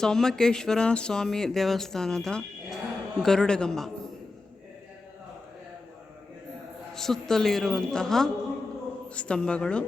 ಸೋಮಕೇಶ್ವರ ಸ್ವಾಮಿ ದೇವಸ್ಥಾನದ ಗರುಡಗಂಬ. ಸುತ್ತಲೂ ಇರುವಂತಹ ಸ್ತಂಭಗಳು.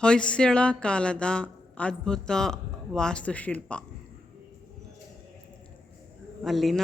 ಹೊಯ್ಸಳ ಕಾಲದ ಅದ್ಭುತ ವಾಸ್ತುಶಿಲ್ಪ. ಅಲ್ಲಿನ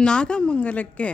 ನಾಗಮಂಗಲಕ್ಕೆ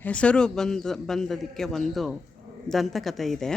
ಹೆಸರು ಬಂದ, ಬಂದದಕ್ಕೆ ಒಂದು ದಂತಕಥೆ ಇದೆ.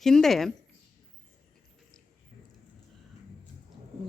ಹಿಂದೆ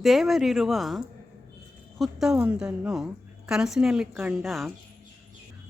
ದೇವರಿರುವ ಹುತ್ತ ಒಂದನ್ನು ಕನಸಿನಲ್ಲಿ ಕಂಡ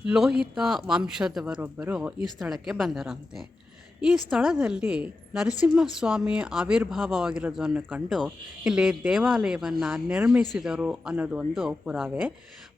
ಲೋಹಿತ ವಂಶದವರೊಬ್ಬರು ಈ ಸ್ಥಳಕ್ಕೆ ಬಂದರಂತೆ. ಈ ಸ್ಥಳದಲ್ಲಿ ನರಸಿಂಹಸ್ವಾಮಿ ಆವಿರ್ಭಾವವಾಗಿರೋದನ್ನು ಕಂಡು ಇಲ್ಲಿ ದೇವಾಲಯವನ್ನು ನಿರ್ಮಿಸಿದರು ಅನ್ನೋದು ಒಂದು ಪುರಾವೆ.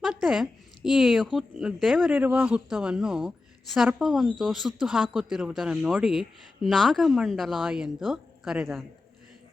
ಮತ್ತು ಈ ಹುತ್, ದೇವರಿರುವ ಹುತ್ತವನ್ನು ಸರ್ಪವಂತು ಸುತ್ತು ಹಾಕುತ್ತಿರುವುದನ್ನು ನೋಡಿ ನಾಗಮಂಡಲ ಎಂದು ಕರೆದಂತೆ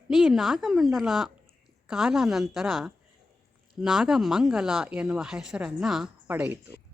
ಈ ನಾಗಮಂಡಲ ಕಾಲಾನಂತರ ನಾಗಮಂಗಲ ಎನ್ನುವ ಹೆಸರನ್ನು ಪಡೆಯಿತು.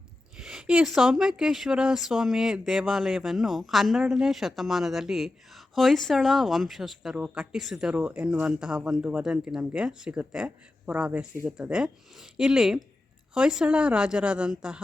ಈ ಸೌಮ್ಯಕೇಶ್ವರ ಸ್ವಾಮಿ ದೇವಾಲಯವನ್ನು ಹನ್ನೆರಡನೇ ಶತಮಾನದಲ್ಲಿ ಹೊಯ್ಸಳ ವಂಶಸ್ಥರು ಕಟ್ಟಿಸಿದರು ಎನ್ನುವಂತಹ ಒಂದು ವದಂತಿ ನಮಗೆ ಸಿಗುತ್ತೆ, ಪುರಾವೆ ಸಿಗುತ್ತದೆ. ಇಲ್ಲಿ ಹೊಯ್ಸಳ ರಾಜರಾದಂತಹ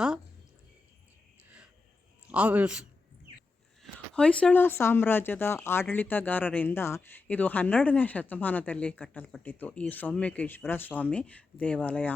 ಹೊಯ್ಸಳ ಸಾಮ್ರಾಜ್ಯದ ಆಡಳಿತಗಾರರಿಂದ ಇದು ಹನ್ನೆರಡನೇ ಶತಮಾನದಲ್ಲಿ ಕಟ್ಟಲ್ಪಟ್ಟಿತ್ತು. ಈ ಸೌಮ್ಯಕೇಶ್ವರ ಸ್ವಾಮಿ ದೇವಾಲಯ.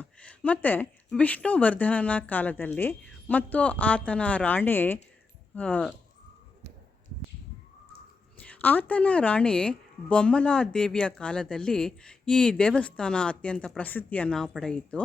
ಮತ್ತು ವಿಷ್ಣುವರ್ಧನನ ಕಾಲದಲ್ಲಿ ಮತ್ತು ಆತನ ರಾಣಿ ಆತನ ರಾಣಿ ಬೊಮ್ಮಲಾದೇವಿಯ ಕಾಲದಲ್ಲಿ ಈ ದೇವಸ್ಥಾನ ಅತ್ಯಂತ ಪ್ರಸಿದ್ಧಿಯನ್ನು ಪಡೆಯಿತು.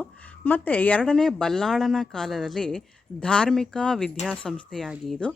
ಮತ್ತು ಎರಡನೇ ಬಲ್ಲಾಳನ ಕಾಲದಲ್ಲಿ ಧಾರ್ಮಿಕ ವಿದ್ಯಾಸಂಸ್ಥೆಯಾಗಿ ಇದು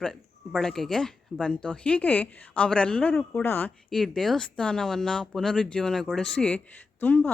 ಪ್ರ ಬಳಕೆಗೆ ಬಂತು. ಹೀಗೆ ಅವರೆಲ್ಲರೂ ಕೂಡ ಈ ದೇವಸ್ಥಾನವನ್ನು ಪುನರುಜ್ಜೀವನಗೊಳಿಸಿ ತುಂಬ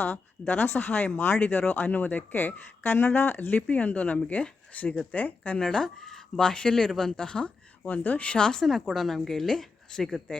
ಧನ ಸಹಾಯ ಮಾಡಿದರು ಅನ್ನುವುದಕ್ಕೆ ಕನ್ನಡ ಲಿಪಿಯೊಂದು ನಮಗೆ ಸಿಗುತ್ತೆ. ಕನ್ನಡ ಭಾಷೆಯಲ್ಲಿರುವಂತಹ ಒಂದು ಶಾಸನ ಕೂಡ ನಮಗೆ ಇಲ್ಲಿ ಸಿಗುತ್ತೆ.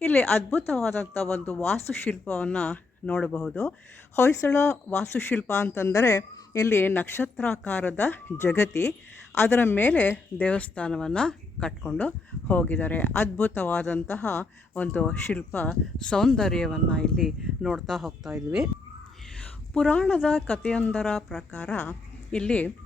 ಇಲ್ಲಿ ಅದ್ಭುತವಾದಂಥ ಒಂದು ವಾಸ್ತುಶಿಲ್ಪವನ್ನು ನೋಡಬಹುದು. ಹೊಯ್ಸಳ ವಾಸ್ತುಶಿಲ್ಪ ಅಂತಂದರೆ ಇಲ್ಲಿ ನಕ್ಷತ್ರಾಕಾರದ ಜಗತಿ ಅದರ ಮೇಲೆ ದೇವಸ್ಥಾನವನ್ನು ಕಟ್ಕೊಂಡು ಹೋಗಿದ್ದಾರೆ. ಅದ್ಭುತವಾದಂತಹ ಒಂದು ಶಿಲ್ಪ ಸೌಂದರ್ಯವನ್ನು ಇಲ್ಲಿ ನೋಡ್ತಾ ಹೋಗ್ತಾ ಇದ್ವಿ. ಪುರಾಣದ ಕಥೆಯೊಂದರ ಪ್ರಕಾರ ಇಲ್ಲಿ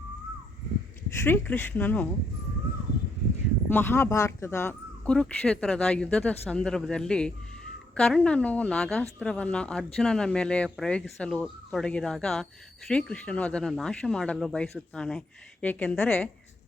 ಶ್ರೀಕೃಷ್ಣನು ಮಹಾಭಾರತದ ಕುರುಕ್ಷೇತ್ರದ ಯುದ್ಧದ ಸಂದರ್ಭದಲ್ಲಿ ಕರ್ಣನು ನಾಗಾಸ್ತ್ರವನ್ನು ಅರ್ಜುನನ ಮೇಲೆ ಪ್ರಯೋಗಿಸಲು ತೊಡಗಿದಾಗ ಶ್ರೀಕೃಷ್ಣನು ಅದನ್ನು ನಾಶ ಮಾಡಲು ಬಯಸುತ್ತಾನೆ. ಏಕೆಂದರೆ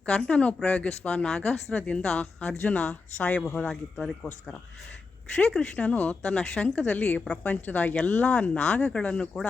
ಕರ್ಣನು ಪ್ರಯೋಗಿಸುವ ನಾಗಾಸ್ತ್ರದಿಂದ ಅರ್ಜುನ ಸಾಯಬಹುದಾಗಿತ್ತು ಅದಕ್ಕೋಸ್ಕರ. ಶ್ರೀಕೃಷ್ಣನು ತನ್ನ ಶಂಖದಲ್ಲಿ ಪ್ರಪಂಚದ ಎಲ್ಲ ನಾಗಗಳನ್ನು ಕೂಡ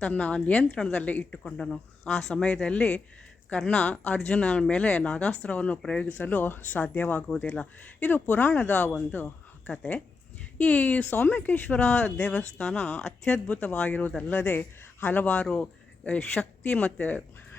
ತನ್ನ ನಿಯಂತ್ರಣದಲ್ಲಿ ಇಟ್ಟುಕೊಂಡನು. ಆ ಸಮಯದಲ್ಲಿ ಕರ್ಣ ಅರ್ಜುನನ ಮೇಲೆ ನಾಗಾಸ್ತ್ರವನ್ನು ಪ್ರಯೋಗಿಸಲು ಸಾಧ್ಯವಾಗುವುದಿಲ್ಲ. ಇದು ಪುರಾಣದ ಒಂದು ಕತೆ. ಈ ಸೋಮಕೇಶ್ವರ ದೇವಸ್ಥಾನ ಅತ್ಯದ್ಭುತವಾಗಿರುವುದಲ್ಲದೆ ಹಲವಾರು ಶಕ್ತಿ ಮತ್ತು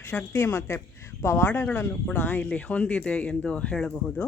ಶಕ್ತಿ ಮತ್ತು ಪವಾಡಗಳನ್ನು ಕೂಡ ಇಲ್ಲಿ ಹೊಂದಿದೆ ಎಂದು ಹೇಳಬಹುದು.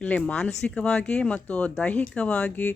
ಇಲ್ಲಿ ಮಾನಸಿಕವಾಗಿ ಮತ್ತು ದೈಹಿಕವಾಗಿ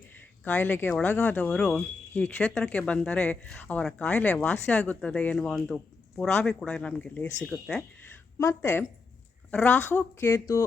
ಕಾಯಿಲೆಗೆ ಒಳಗಾದವರು ಈ ಕ್ಷೇತ್ರಕ್ಕೆ ಬಂದರೆ ಅವರ ಕಾಯಿಲೆ ವಾಸಿಯಾಗುತ್ತದೆ ಎನ್ನುವ ಒಂದು ಪುರಾವೆ ಕೂಡ ನಮಗೆ ಇಲ್ಲಿ ಸಿಗುತ್ತೆ. ಮತ್ತು ರಾಹು, ಕೇತು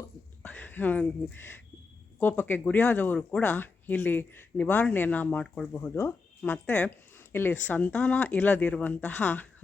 ಕೋಪಕ್ಕೆ ಗುರಿಯಾದವರು ಕೂಡ ಇಲ್ಲಿ ನಿವಾರಣೆಯನ್ನು ಮಾಡಿಕೊಳ್ಬಹುದು. ಮತ್ತು ಇಲ್ಲಿ ಸಂತಾನ ಇಲ್ಲದಿರುವಂತಹ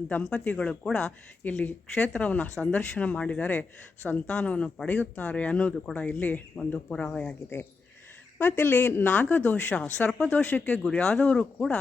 ದಂಪತಿಗಳು ಕೂಡ ಇಲ್ಲಿ ಕ್ಷೇತ್ರವನ್ನು ಸಂದರ್ಶನ ಮಾಡಿದರೆ ಸಂತಾನವನ್ನು ಪಡೆಯುತ್ತಾರೆ ಅನ್ನೋದು ಕೂಡ ಇಲ್ಲಿ ಒಂದು ಪುರಾವೆಯಾಗಿದೆ. ಮತ್ತಿಲ್ಲಿ ನಾಗದೋಷ, ಸರ್ಪದೋಷಕ್ಕೆ ಗುರಿಯಾದವರು ಕೂಡ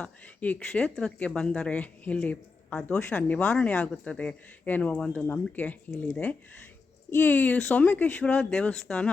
ಈ ಕ್ಷೇತ್ರಕ್ಕೆ ಬಂದರೆ ಇಲ್ಲಿ ಆ ದೋಷ ನಿವಾರಣೆ ಆಗುತ್ತದೆ ಎನ್ನುವ ಒಂದು ನಂಬಿಕೆ ಇಲ್ಲಿದೆ. ಈ ಸೋಮಕೇಶ್ವರ ದೇವಸ್ಥಾನ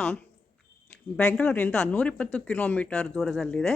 ಬೆಂಗಳೂರಿನಿಂದ ನೂರಿಪ್ಪತ್ತು ಕಿಲೋಮೀಟರ್ ದೂರದಲ್ಲಿದೆ.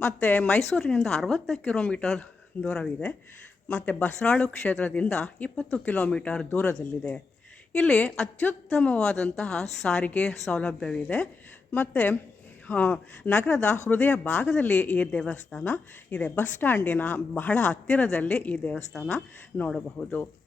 ಮತ್ತು ಮೈಸೂರಿನಿಂದ ಅರವತ್ತು ಕಿಲೋಮೀಟರ್ ದೂರವಿದೆ. ಮತ್ತು ಬಸರಾಳು ಕ್ಷೇತ್ರದಿಂದ ಇಪ್ಪತ್ತು ಕಿಲೋಮೀಟರ್ ದೂರದಲ್ಲಿದೆ. ಇಲ್ಲಿ ಅತ್ಯುತ್ತಮವಾದಂತಹ ಸಾರಿಗೆ ಸೌಲಭ್ಯವಿದೆ. ಮತ್ತು ನಗರದ ಹೃದಯ ಭಾಗದಲ್ಲಿ ಈ ದೇವಸ್ಥಾನ ಇದೆ. ಬಸ್ ಸ್ಟ್ಯಾಂಡಿನ ಬಹಳ ಹತ್ತಿರದಲ್ಲಿ ಈ ದೇವಸ್ಥಾನ ನೋಡಬಹುದು.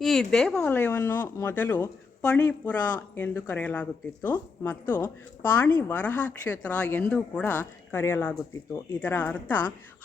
ಈ ದೇವಾಲಯವನ್ನು ಮೊದಲು ಪಣಿಪುರ ಎಂದು ಕರೆಯಲಾಗುತ್ತಿತ್ತು ಮತ್ತು ಪಾಣಿ ವರಹ ಕ್ಷೇತ್ರ ಎಂದೂ ಕೂಡ ಕರೆಯಲಾಗುತ್ತಿತ್ತು. ಇದರ ಅರ್ಥ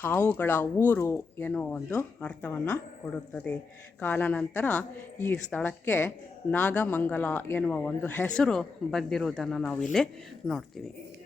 ಹಾವುಗಳ ಊರು ಎನ್ನುವ ಒಂದು ಅರ್ಥವನ್ನು ಕೊಡುತ್ತದೆ. ಕಾಲಾನಂತರ ಈ ಸ್ಥಳಕ್ಕೆ ನಾಗಮಂಗಲ ಎನ್ನುವ ಒಂದು ಹೆಸರು ಬಂದಿರುವುದನ್ನು ನಾವಿಲ್ಲಿ ನೋಡ್ತೀವಿ.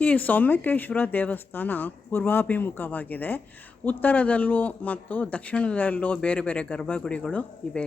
ಈ ಸೌಮ್ಯಕೇಶ್ವರ ದೇವಸ್ಥಾನ ಪೂರ್ವಾಭಿಮುಖವಾಗಿದೆ. ಉತ್ತರದಲ್ಲೂ ಮತ್ತು ದಕ್ಷಿಣದಲ್ಲೂ ಬೇರೆ ಬೇರೆ ಗರ್ಭಗುಡಿಗಳು ಇವೆ.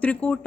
ತ್ರಿಕೂಟ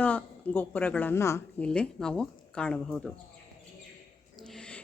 ಗೋಪುರಗಳನ್ನು ಇಲ್ಲಿ ನಾವು ಕಾಣಬಹುದು.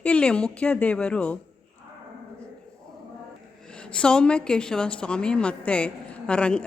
ಇಲ್ಲಿ ಮುಖ್ಯ ದೇವರು ಸೌಮ್ಯಕೇಶವ ಸ್ವಾಮಿ ಮತ್ತು ರಂಗ್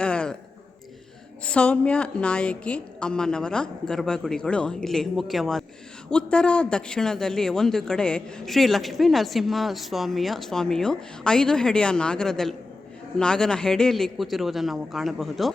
ಸೌಮ್ಯ ನಾಯಕಿ ಅಮ್ಮನವರ ಗರ್ಭಗುಡಿಗಳು ಇಲ್ಲಿ ಮುಖ್ಯವಾದ. ಉತ್ತರ ದಕ್ಷಿಣದಲ್ಲಿ ಒಂದು ಕಡೆ ಶ್ರೀ ಲಕ್ಷ್ಮೀ ನರಸಿಂಹ ಸ್ವಾಮಿಯ ಸ್ವಾಮಿಯು ಐದು ಹೆಡೆಯ ನಾಗರದಲ್ಲಿ ನಾಗನ ಹೆಡೆಯಲ್ಲಿ ಕೂತಿರುವುದನ್ನು ನಾವು ಕಾಣಬಹುದು.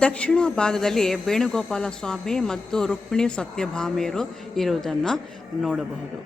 ದಕ್ಷಿಣ ಭಾಗದಲ್ಲಿ ವೇಣುಗೋಪಾಲ ಸ್ವಾಮಿ ಮತ್ತು ರುಕ್ಮಿಣಿ ಸತ್ಯಭಾಮೆಯರು ಇರುವುದನ್ನು ನೋಡಬಹುದು.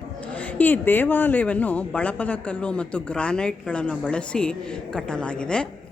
ಈ ದೇವಾಲಯವನ್ನು ಬಳಪದ ಕಲ್ಲು ಮತ್ತು ಗ್ರಾನೈಟ್ಗಳನ್ನು ಬಳಸಿ ಕಟ್ಟಲಾಗಿದೆ.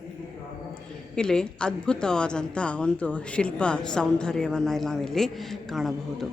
ಇಲ್ಲಿ ಅದ್ಭುತವಾದಂಥ ಒಂದು ಶಿಲ್ಪ ಸೌಂದರ್ಯವನ್ನು ನಾವಿಲ್ಲಿ ಕಾಣಬಹುದು.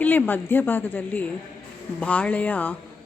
ಇಲ್ಲಿ ಮಧ್ಯಭಾಗದಲ್ಲಿ ಬಾಳೆಯ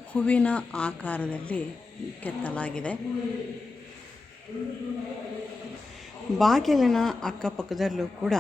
ಹೂವಿನ ಆಕಾರದಲ್ಲಿ ಕೆತ್ತಲಾಗಿದೆ. ಬಾಗಿಲಿನ ಅಕ್ಕಪಕ್ಕದಲ್ಲೂ ಕೂಡ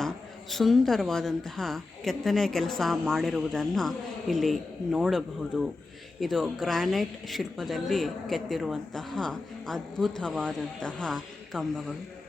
ಸುಂದರವಾದಂತಹ ಕೆತ್ತನೆ ಕೆಲಸ ಮಾಡಿರುವುದನ್ನು ಇಲ್ಲಿ ನೋಡಬಹುದು. ಇದು ಗ್ರಾನೈಟ್ ಶಿಲ್ಪದಲ್ಲಿ ಕೆತ್ತಿರುವಂತಹ ಅದ್ಭುತವಾದಂತಹ ಕಂಬಗಳು.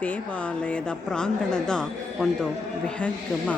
ದೇವಾಲಯದ ಪ್ರಾಂಗಣದ ಒಂದು ವಿಹಂಗಮ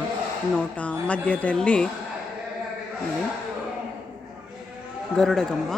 ನೋಟ. ಮಧ್ಯದಲ್ಲಿ ಇಲ್ಲಿ ಗರುಡಗಂಬ,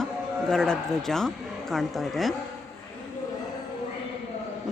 ಗರುಡಧ್ವಜ ಕಾಣ್ತಾ ಇದೆ.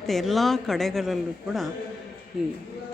ಮತ್ತು ಎಲ್ಲ ಕಡೆಗಳಲ್ಲೂ ಕೂಡ ಈ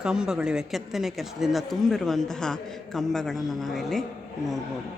ಕಂಬಗಳಿವೆ. ಕೆತ್ತನೆ ಕೆಲಸದಿಂದ ತುಂಬಿರುವಂತಹ ಕಂಬಗಳನ್ನು ನಾವಿಲ್ಲಿ ನೋಡ್ಬೋದು.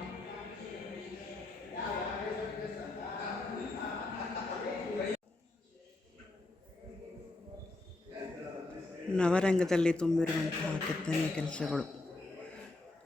ನವರಂಗದಲ್ಲಿ ತುಂಬಿರುವಂತಹ ಕೆತ್ತನೆ ಕೆಲಸಗಳು.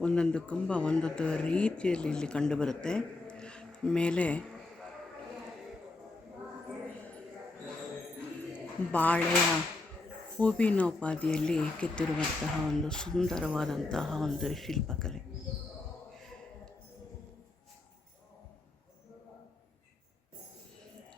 ಒಂದೊಂದು ಕಂಬ ಒಂದೊಂದು ರೀತಿಯಲ್ಲಿ ಇಲ್ಲಿ ಕಂಡುಬರುತ್ತೆ. ಮೇಲೆ ಬಾಳೆಯ ಹೂವಿನ ಉಪಾದಿಯಲ್ಲಿ ಕೆತ್ತಿರುವಂತಹ ಒಂದು ಸುಂದರವಾದಂತಹ ಒಂದು ಶಿಲ್ಪಕಲೆ.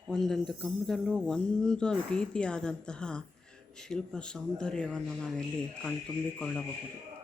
ಒಂದೊಂದು ಕಂಬದಲ್ಲೂ ಒಂದು ರೀತಿಯಾದಂತಹ ಶಿಲ್ಪ ಸೌಂದರ್ಯವನ್ನು ನಾವಿಲ್ಲಿ ಕಣ್ತುಂಬಿಕೊಳ್ಳಬಹುದು.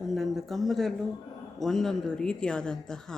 ಒಂದೊಂದು ಕಂಬದಲ್ಲೂ ಒಂದೊಂದು ರೀತಿಯಾದಂತಹ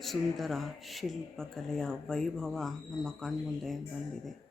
ಸುಂದರ ಶಿಲ್ಪಕಲೆಯ ವೈಭವ ನಮ್ಮ ಕಣ್ಮುಂದೆ ಬಂದಿದೆ.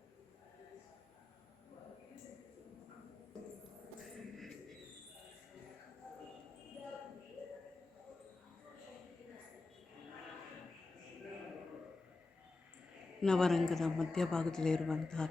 ನವರಂಗದ ಮಧ್ಯಭಾಗದಲ್ಲಿರುವಂತಹ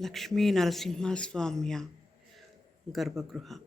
ಲಕ್ಷ್ಮೀ ನರಸಿಂಹಸ್ವಾಮಿಯ ಗರ್ಭಗೃಹ.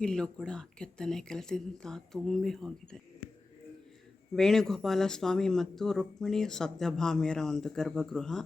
ಇಲ್ಲೂ ಕೂಡ ಕೆತ್ತನೆ ಕೆಲಸದಿಂದ ತುಂಬಿ ಹೋಗಿದೆ. ವೇಣುಗೋಪಾಲ ಸ್ವಾಮಿ ಮತ್ತು ರುಕ್ಮಿಣಿ ಸತ್ಯಭಾಮಿಯರ ಒಂದು ಗರ್ಭಗೃಹ.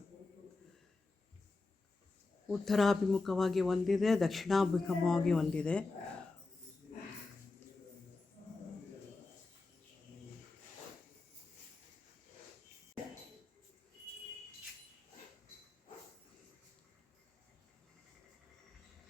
ಉತ್ತರಾಭಿಮುಖವಾಗಿ ಹೊಂದಿದೆ ದಕ್ಷಿಣಾಭಿಮುಖವಾಗಿ ಒಂದಿದೆ.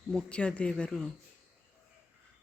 ಮುಖ್ಯ ದೇವರು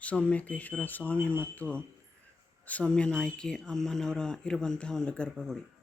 ಸೌಮ್ಯಕೇಶ್ವರ ಸ್ವಾಮಿ ಮತ್ತು ಸೌಮ್ಯ ನಾಯಕಿ ಅಮ್ಮನವರ ಇರುವಂತಹ ಒಂದು ಗರ್ಭಗುಡಿ.